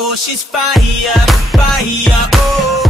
Oh, she's fire, fire, oh.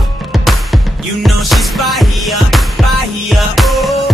You know she's fire, fire, oh.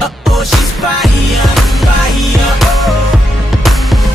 Uh oh she's fire, fire, oh.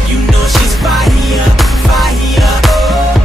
You know she's fire, fire, oh.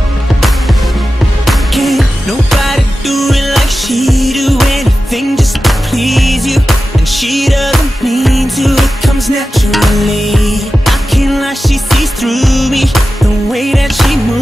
Can't nobody do it like she do Anything just to please you. And she doesn't mean to, it comes naturally. I can't lie, she sees through me The way that she moves